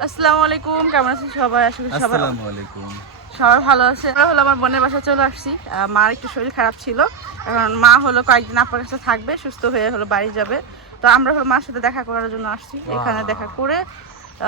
আসসালামু আলাইকুম কেমন আছেন সবাই? আশা করি সবাই আসসালামু আলাইকুম। সবাই ভালো আছে। আমরা হলো আমার বোনের বাসায় চলে আসছি। মার একটু শরীর খারাপ ছিল। এখন মা হলো কয়েকদিন আপনার কাছে থাকবে সুস্থ হয়ে হলো বাড়ি যাবে। তো আমরা হলো মার সাথে দেখা করার জন্য আসছি। এখানে দেখা করে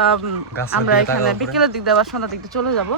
আম, আমরা এখানে বিকেলের দিক দিয়ে আবার সন্ধ্যার দিক দিয়ে চলে যাব।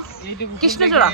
কৃষ্ণচূড়া।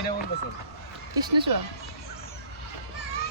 কৃষ্ণচূড়া?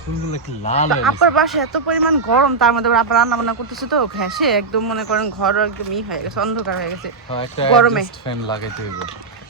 ফুলগুলো কি লাল তো গেছে। আপার বাসায় এত পরিমাণ গরম তার মধ্যে আবার রান্না বান্না করতেছে তো ঘেসে একদম মনে করেন ঘর একদম ই হয়ে গেছে অন্ধকার হয়ে গেছে হ্যাঁ, গরমে। ফ্যান লাগাইতে হইব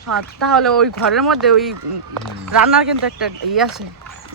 হ্যাঁ তাহলে ওই ঘরের মধ্যে ওই রান্নার কিন্তু একটা ই আছে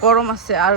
গরম আছে আর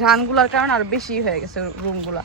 ঘ্রাণগুলোর কারণে আর বেশি হয়ে গেছে রুমগুলা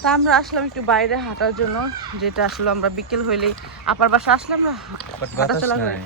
তা আমরা আসলাম একটু বাইরে হাঁটার জন্য যেটা আসলে আমরা বিকেল হইলেই আপার বাসা আসলে আমরা হাঁটা চলা করি।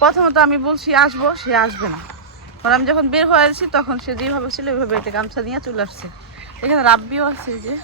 প্রথমত আমি বলছি আসব সে আসবে না কারণ আমি যখন বের হয়েছি তখন সে যেভাবে ছিল ওইভাবে একটা গামছা নিয়ে চলে আসছে। এখানে রাব্বিও আছে যে।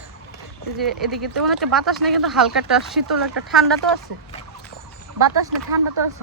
এই যে এদিকে তেমন একটা বাতাস নেই কিন্তু হালকা একটা শীতল একটা ঠান্ডা তো আছে। বাতাস না ঠান্ডা তো আছে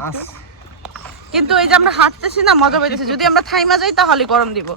কিন্তু এই যে আমরা হাঁটতেছি না মজা পাইতেছি। যদি আমরা থাইমা যাই তাহলে গরম দিব।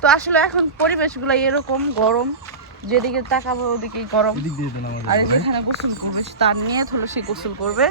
তো আসলে এখন পরিবেশগুলো এরকম গরম যেদিকে তাকাবো ওদিকেই গরম। আর এই যেখানে গোসল করবে তার নিয়ে হলো সে গোসল করবে।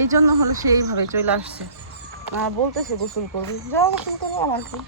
এই জন্য হলো সে এইভাবে চলে আসছে। আর বলতেছে গোসল করবে। যাও গোসল করব আমার কি?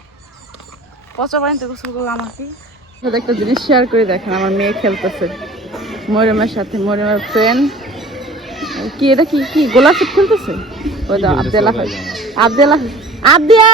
পচা পানিতে গোসল করব আমার কি? সাথে একটা জিনিস শেয়ার করে দেখেন আমার মেয়ে খেলতেছে। মরিয়মের সাথে মরিয়মের ফ্রেন্ড কি এটা কি কি গোলাপ খেলতেছে? ওই তো আবদেলা আবদেলা আবদিয়া!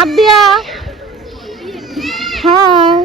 আবদিয়া! হাই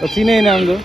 তো চিনেই না আমগো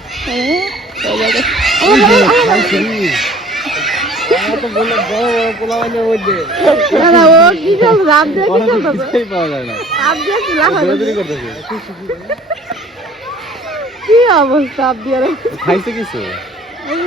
কি অবস্থা আবদিয়ার? খাইছে কিছু?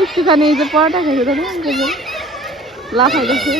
একটুখানি এই যে পরোটা খেয়েছে দাদা এই যে লাফাইতেছে।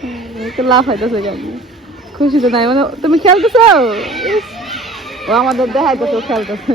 হুম, একটু লাফাইতেছে কেন খুশি তো নাই। মানে তুমি খেলতেছো? ও আমাদের দেখাইতেছে ও খেলতেছে।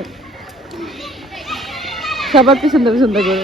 সবার পিছন পিছন করে।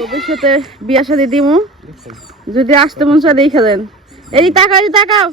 ভবিষ্যতে বিয়া শাদি দিমু। যদি আসতে মন চায় দেখে দেন। এই তাকাও এই তাকাও।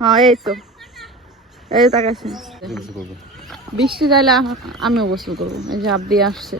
হ্যাঁ এই তো। এই তাকাইছে। বৃষ্টি যাইলে আমিও গোসল করব। এই যে আবদি আসছে।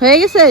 হয়ে গেছে?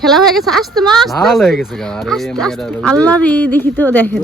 খেলা হয়ে গেছে? আসতে মা লাল হয়ে গেছে আস্তে, মেয়েরা আস্তে। আল্লাহ দেখি তো দেখেন।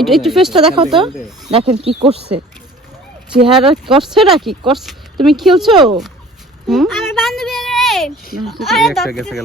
একটু একটু ফেসটা দেখো তো। দেখেন কি করছে। চেহারা করছে নাকি করছে তুমি খেলছো? হুম?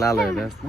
লাল গেছে।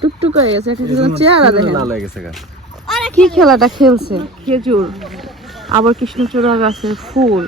টুকটুক হয়ে গেছে একটা চেহারা দেখেন। লাল হয়ে গেছে কি খেলাটা খেলছে? খেজুর। আবার কৃষ্ণচূড়া গাছের ফুল।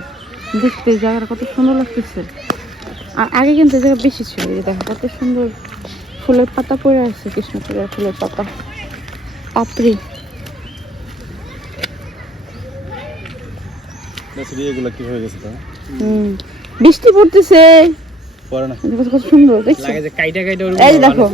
দেখতে জায়গাটা কত সুন্দর লাগতেছে। আর আগে কিন্তু জায়গা বেশি ছিল এই দেখো কত সুন্দর ফুলের পাতা পড়ে আছে কৃষ্ণচূড়ার ফুলের পাতা। পাপড়ি। হয়ে বৃষ্টি পড়তেছে। পরে না। কত সুন্দর দেখছ? এই যে দেখো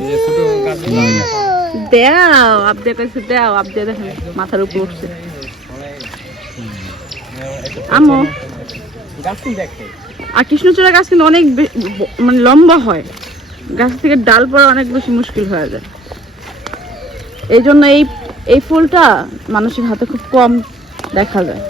দেও আপডেট আছে দেও আপডেট দেখেন মাথার উপর উঠছে। আমো। আর কৃষ্ণচূড়া গাছ কিন্তু অনেক মানে লম্বা হয়। গাছ থেকে ডাল পড়া অনেক বেশি মুশকিল হয়ে যায়। এই জন্য এই এই ফুলটা মানুষের হাতে খুব কম দেখা যায়।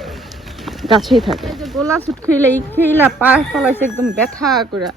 গাছেই থাকে। গোলা সুট খেলে এই খেলা পা ফলাইছে একদম ব্যথা করে।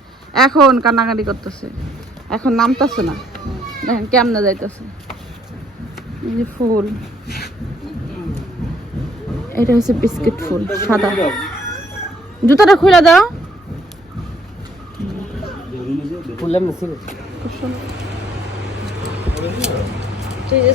এখন কান্নাকাটি করতেছে। এখন নামতাছে না। দেখেন কেমনে যাইতেছে। ফুল। এটা হচ্ছে বিস্কিট ফুল, সাদা। জুতাটা খুলে দাও।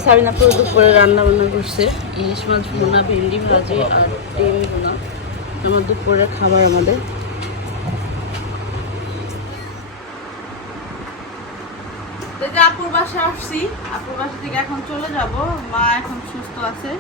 সাবিনা পুরো দুপুরে রান্না করছে। ইলিশ মাছ ভুনা, ভেন্ডি ভাজি আর ডিম ভুনা। আমার দুপুরের খাবার আমাদের তো এই যে আপুর বাসা আসছি। আপুর বাসা থেকে এখন চলে যাব। মা এখন সুস্থ আছে।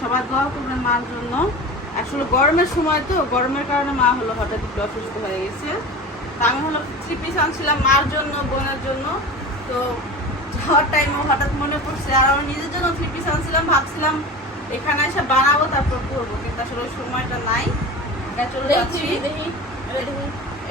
সবাই দোয়া করবেন মার জন্য। আসলে গরমের সময় তো গরমের কারণে মা হলো হঠাৎ একটু অসুস্থ হয়ে গেছে। তা আমি হলো থ্রি পিস আনছিলাম মার জন্য বোনের জন্য। তো যাওয়ার টাইমে হঠাৎ মনে পড়ছে আর আমার নিজের জন্য থ্রি পিস আনছিলাম ভাবছিলাম এখানে এসে বানাবো তারপর করব। কিন্তু আসলে ওই সময়টা নাই। এটা চলে যাচ্ছি।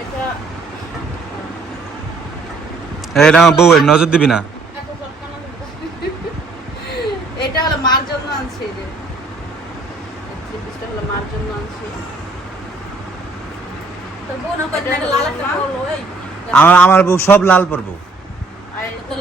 এটা এটা আমার বউয়ের নজর দিবি না এটা হলো মার জন্য আনছি এই যে। থ্রি পিসটা হলো মার জন্য আনছি। তো বোন ওকে লাল একটা বলো এই আমার আমার বউ সব লাল পরবো। এটা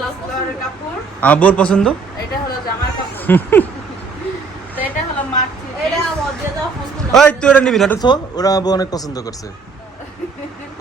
আমার বোর পছন্দ? এটা হলো জামার কাপড়। এটা হলো মার এটা মধ্যে দাও ফোন ওই তুই ওটা নিবি না ওটা তো ওরা আমার বউ অনেক পছন্দ করছে।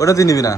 ওটা তুই নিবি না।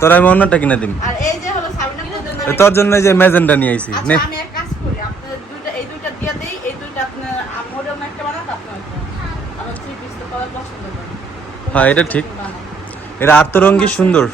তোর আমি অন্যটা কিনে দিম। আর এই যে হলো সাবিনা পূজার এ তোর জন্য যে ম্যাজেন্ডা নিয়ে আইছি। নে আচ্ছা আমি এক কাজ করি আপনার দুইটা এই দুইটা দিয়ে দেই এই দুইটা আপনার আমরের একটা বানাতে আপনার একটা আমার থ্রি পিস তো কলার পছন্দ করেন হ্যাঁ, এটা ঠিক। এটা আত্মরঙ্গী সুন্দর।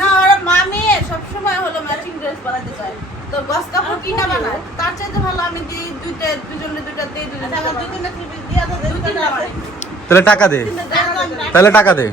না ওরা মামি সবসময় হলো ম্যাচিং ড্রেস বানাতে চায়। তো গস কাপড় কিনা বানায়। তার চাইতে ভালো আমি দিই দুইটা দুজনে দুইটা দিই দুজনে দুজনে থ্রি পিস দিয়া দাও দুই তিনটা বানাই। তাহলে টাকা দে। তাহলে টাকা দে।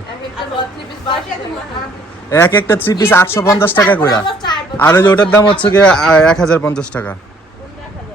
এক একটা থ্রি পিস আটশো পঞ্চাশ টাকা করে আর ওই যে ওটার দাম হচ্ছে গিয়ে এক হাজার পঞ্চাশ টাকা।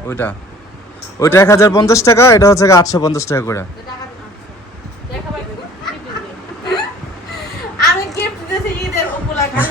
ওইটা। ওইটা এক হাজার পঞ্চাশ টাকা এটা হচ্ছে গিয়ে আটশো পঞ্চাশ টাকা করে আমি গিফট দিয়েছি ঈদের উপলক্ষে তারপর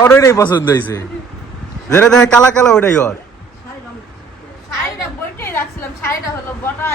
ওর ওইটাই পছন্দ হয়েছে যেটা দেখে কালা কালা ওইটাই ওর।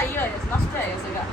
ইয়ে গেছে নষ্ট গেছে গা।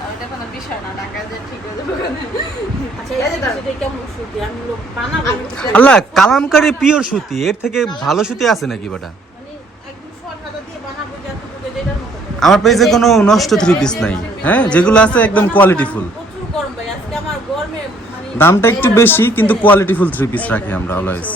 আর ওটা কোনো বিষয় না ঢাকা যে ঠিক যাবে ওখানে। আচ্ছা আল্লাহ কালামকারি পিওর সুতি এর থেকে ভালো সুতি আছে নাকি বেটা? মানে। আমার পেজে কোনো নষ্ট থ্রি পিস নাই হ্যাঁ? যেগুলো আছে একদম কোয়ালিটিফুল প্রচুর গরম ভাই আজকে আমার গরমে দামটা একটু বেশি, কিন্তু কোয়ালিটিফুল থ্রি পিস রাখি আমরা অলওয়েজ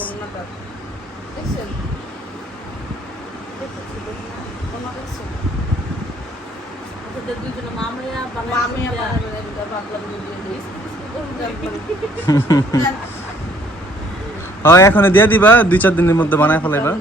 হয় এখন দিয়ে দিবা, দুই চার দিনের মধ্যে বানায় ফেলাইবা।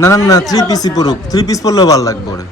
না না না থ্রি পিসই পড়ুক থ্রি পিস পরলেও ভালো লাগবে ওরে।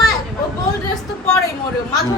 মানে গোল ড্রেস তো পরেই মরে। মাথা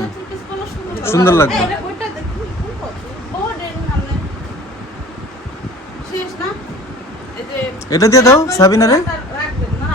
সুন্দর লাগবে। এটা বইটা দেখুন কোন কত ও দেন সামনে। শেষ না? এই যে এটা দিয়ে দাও সাবিনারে রাখবেন না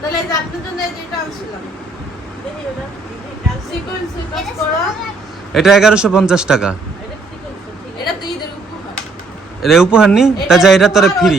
তাহলে এই যে আপনার জন্য এই যে এটা এগারোশো পঞ্চাশ টাকা। এটা উপহার। নি তা যা এটা তোরে ফ্রি।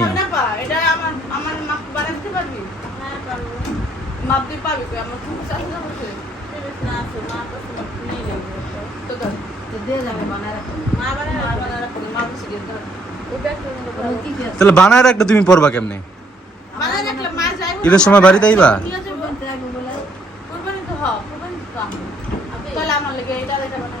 আমার লেগে এটা আর এটা বানাই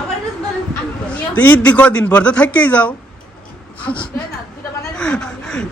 আবার এটা ধরে আনব, নিয়ে তো ঈদ দি কদিন পর তো থাকেই যাও আসবে না, দুইটা বানাই দিবো।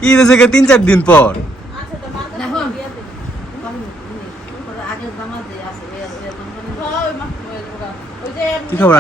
ঈদ গিয়ে তিন চার দিন পর? কি খবর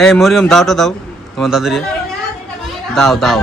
এই মরিয়ম দাওটা দাও তোমার দাদিরে দাও, দাও।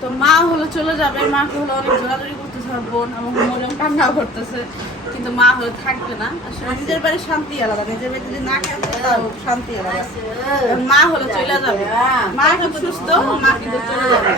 তো মা হলো চলে যাবে মাকে হলো অনেক জোরাজোরি করতেছে আমার বোন আমার কান্নাও করতেছে কিন্তু মা হলো থাকবে না। আসলে নিজের বাড়ির শান্তি আলাদা নিজের বাড়ি যদি না খেতে শান্তি আলাদা। মা হলো চলে যাবে। মা এখন সুস্থ মা কিন্তু চলে যাবে।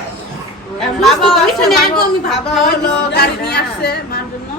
বাবা ওইখানে আগে আমি বাবা হলো গাড়ি নিয়ে আসছে মার জন্য।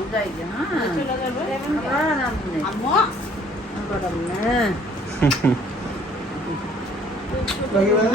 চলে যাবে। আম্মু।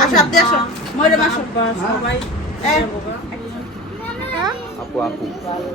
আসো আপনি আসো আসো সবাই।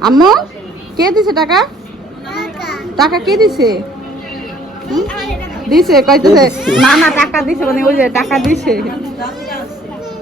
আম্মু, কে দিছে টাকা? টাকা কে দিছে? দিছে, কইতেছে না না টাকা দিছে মানে ওই যে টাকা দিছে।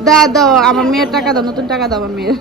দাও দাও, আমার মেয়ের টাকা দাও, নতুন টাকা দাও আমার মেয়ের।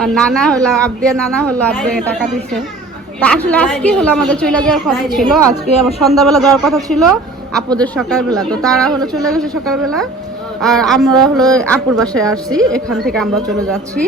আর নানা হলো, আব্বিয়া নানা হলো, আব্বিয়া টাকা দিছে। তা আসলে আজকে হলো আমাদের চলে যাওয়ার কথা ছিল, আজকে আমার সন্ধ্যাবেলা যাওয়ার কথা ছিল, আপুদের সকালবেলা। তো তারা হলো চলে গেছে সকালবেলা। আর আমরা হলো আপুর বাসায় আসছি এখান থেকে আমরা চলে যাচ্ছি।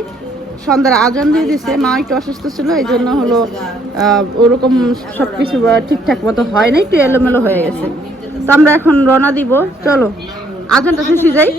সন্ধ্যার আজান দিয়ে দিছে মা একটু অসুস্থ ছিল এই জন্য হলো ওরকম সব কিছু ঠিকঠাক মতো হয় না একটু এলোমেলো হয়ে গেছে। তো আমরা এখন রওনা দিব চলো আজানটা শেষে যাই।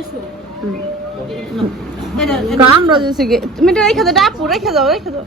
গাম রয়েছে গে তুমি এটা রেখে দাও আপু রেখে দাও রেখে দাও।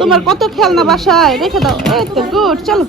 তোমার কত খেলনা বাসায় রেখে দাও এই তো গুড চলো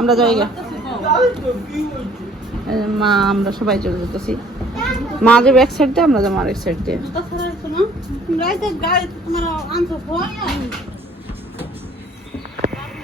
আমরা যাই মা আমরা সবাই চলে যেতেছি। মা যাবে এক সাইড দিয়ে আমরা যাব আরেক সাইড দিয়ে।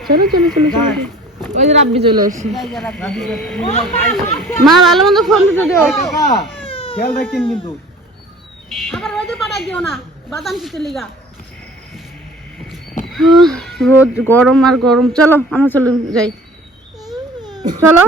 চলো চলো চলো চলো। ওই যে রাব্বি চলে আসছে। মা ভালো মন্দ ফোন দিতে দিও। খেয়াল রাখেন কিন্তু। আবার ওইদিকে পাঠাই দিও না বাদাম খেতে লিগা। রোদ গরম আর গরম। চলো আমরা চলে যাই। চলো।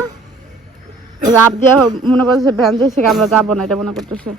রাব দিয়া মনে করতেছে ভ্যান যাইছে আমরা যাব না। এটা মনে করতেছে।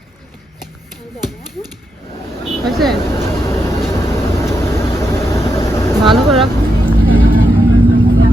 ভালো করে রাখ।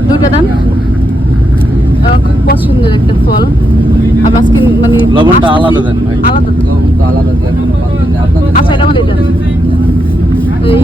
দুইটা দেন। খুব পছন্দের একটা ফল। আর আজকে মানে লবণটা আলাদা দেন ভাই। আলাদা। তো আলাদা দিয়ে এখন আচ্ছা এটা আমাদের দেন। এই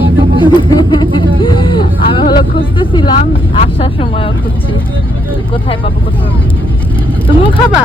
আমি হলো খুঁজতেছিলাম আসার সময়ও খুঁজছি। কোথায় পাবো কোথায় তুমিও খাবা?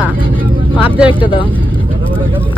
আপনার একটা দাও।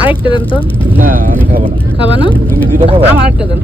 আরেকটা দেন তো। না আমি খাব না। খাবা না? তুমি দুটো খাবা? আমার একটা দেন।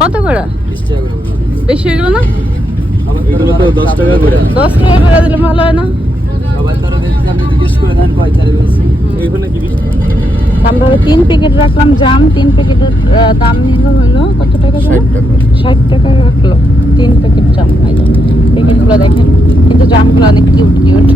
কত করে? বেশি হয়ে গেল না? দশ টাকা করে। দশ টাকা করে দিলে ভালো হয় না? এখানে কি বিশ আমরা হলো তিন প্যাকেট রাখলাম জাম তিন প্যাকেটের দাম নিল হইল কত টাকা জানো? ষাট টাকা। রাখল। তিন প্যাকেট জাম প্যাকেটগুলো দেখেন। কিন্তু জামগুলো অনেক কিউট কিউট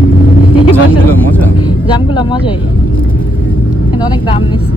জামগুলো মজাই। কিন্তু অনেক দাম নিচ্ছে।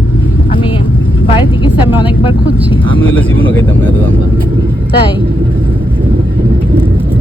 আমি বাড়িতে গেছি আমি অনেকবার খুঁজছি। আমি হলে জীবনও খাইতাম না এত দাম। তাই?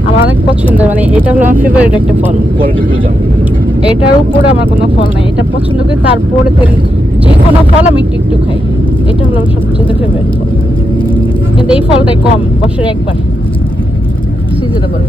আমার অনেক পছন্দ মানে এটা হলো আমার ফেভারিট একটা ফল। কোয়ালিটি ফুল জাম। এটার উপরে আমার কোনো ফল নাই। এটা পছন্দ করি তারপরে তেল- যে কোনো ফল আমি একটু একটু খাই। এটা হলো সবচেয়ে ফেভারিট ফল। কিন্তু এই ফলটাই কম বছরে একবার। সিজনেবল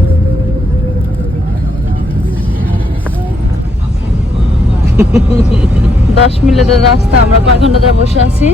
দশ মিনিটের রাস্তা আমরা কয় ঘণ্টা ধরে বসে আছি?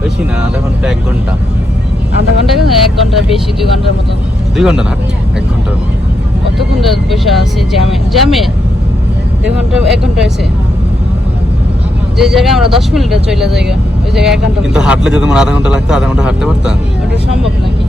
বেশি না আধা ঘণ্টা এক ঘণ্টা। আধা ঘণ্টা এক ঘণ্টার বেশি দুই ঘণ্টার মতো দুই ঘণ্টা না এক ঘণ্টার মতো। কতক্ষণ ধরে বসে আছি? জ্যামে জ্যামে? দুই ঘণ্টা এক ঘণ্টা হয়েছে। যে জায়গায় আমরা দশ মিনিটে চলে জায়গা ওই জায়গায় এক ঘণ্টা কিন্তু হাঁটলে যদি আধা ঘণ্টা লাগতো আধা ঘণ্টা হাঁটতে পারতাম। ওটা সম্ভব নাকি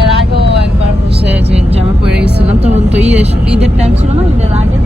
এর আগেও একবার হচ্ছে যে জ্যামে পড়ে গেছিলাম তখন তো ঈদের ঈদের টাইম ছিল না ঈদের আগের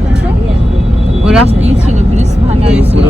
ওই রাস্তা ই ছিল ব্রিজ ভাঙা গেছিল।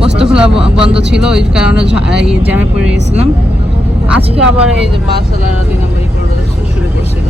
পোস্তখোলা ব- বন্ধ ছিল ওই কারণে জ্যামে পড়ে গেছিলাম। আজকে আবার এই যে বাসওয়ালারা দুই নম্বরই শুরু করছিল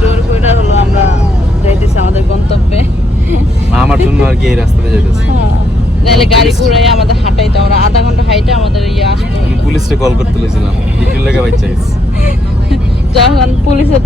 জোর করে হলো আমরা যাইতেছি আমাদের গন্তব্যে। আমার জন্য আর কি এই রাস্তাতে যাইতেছে। নাহলে গাড়ি ঘুরাই আমাদের হাঁটাইতো আমরা আধা ঘণ্টা হাইটে আমাদের ইয়ে আসতো আমি পুলিশে কল করতে লইছিলাম। লেগে বাচ্চা গেছে। যখন পুলিশে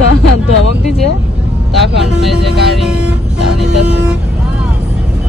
ধমক দিছে তখন এই যে গাড়ি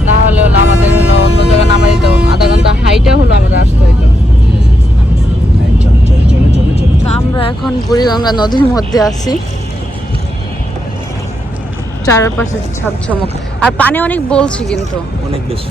না হলে হলো আমাদের হলো অন্য জায়গায় দিত। আধা ঘণ্টা হাইটে হলো আমাদের আসতে হইতো। তো আমরা এখন বুড়িগঙ্গা নদীর মধ্যে আছি। চারপাশে ঝকঝমক। আর পানি অনেক বলছি কিন্তু। অনেক বেশি।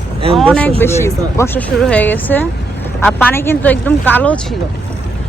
অনেক বেশি। বর্ষা শুরু হয়ে গেছে। আর পানি কিন্তু একদম কালো ছিল।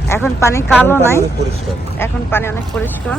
এখন পানি কালো নাই। পরিষ্কার। এখন পানি অনেক পরিষ্কার।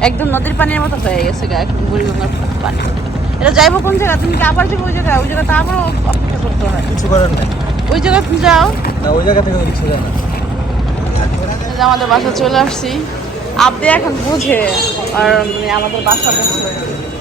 একদম নদীর পানির মতো হয়ে গেছে গা এখন বুড়িগঙ্গার পানি। এটা যাইবো কোন জায়গা তুমি কি আবার যাব ওই জায়গায়? ওই জায়গাতে আবারও অপেক্ষা করতে হয়। কিছু করার নাই। ওই জায়গাতে যাও। না ওই জায়গা থেকে কিছু যায় না আমাদের বাসা চলে আসছি। আপনি এখন বুঝে। আর মানে আমাদের বাসা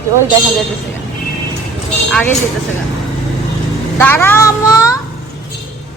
যে ওই দেখা যেতেছে আগে যেতেছে না। দাঁড়াও আম্মু!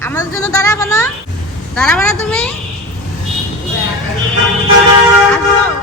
আমাদের জন্য দাঁড়াবো না। দাঁড়াবো না তুমি।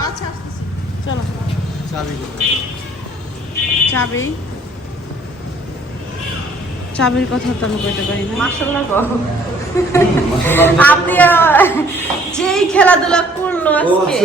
আচ্ছা। চলো। চাবি চাবির কথা তো আমি কইতে পারি না। মাসাল্লাহ আপনি যেই খেলাধুলা করল আজকে।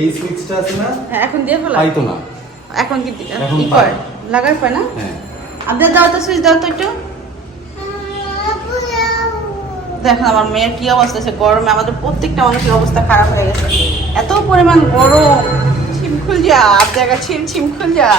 এই সুইচটা আছে না? হ্যাঁ, এখন দিয়ে ফেলা। পাইতো না। এখন কি কি করে লাগাই পায় না? হ্যাঁ। আপনার দাও তো সুইচ দাও তো একটু। দেখেন আমার মেয়ের কি অবস্থা আছে গরমে আমাদের প্রত্যেকটা মানুষের অবস্থা খারাপ হয়ে গেছে। এত পরিমাণ গরম। ছিম খুল যা আপ জায়গা ছিম ছিম খুল যা।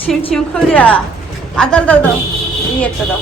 ছিম ছিম খুল যা। আর দাও দাও দাও। একটা দাও।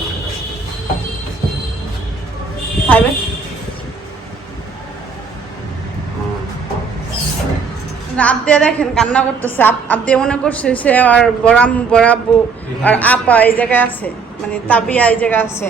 খাইবে? রাত দিয়ে দেখেন কান্না করতেছে। আপ আপ দিয়ে মনে করছে সে আর বড়াম বড়াবু আর আপা এই জায়গায় আছে মানে তাবিয়া এই জায়গায় আছে।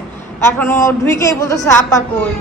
এখন ও ঢুকেই বলতেছে আপা কই?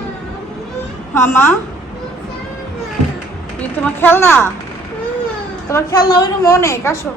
মামা কি তোমার খেলনা? তোমার খেলনা ওই রুম অনেক আসো।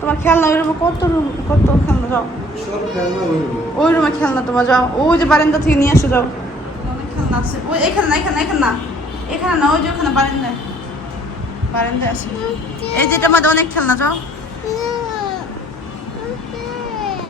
তোমার খেলনা ওই রুমে কত রুম কত খেলনা যাও। ওই রুমে খেলনা তোমার যাও। ওই যে বারান্দা থেকে নিয়ে এসে যাও। অনেক খেলনা আছে। ওই এখানে না এখানে এখানে না। এখানে না ওই যে ওখানে বারান্দায়। বারান্দায় আছে। এই যে তোমাদের অনেক খেলনা যাও।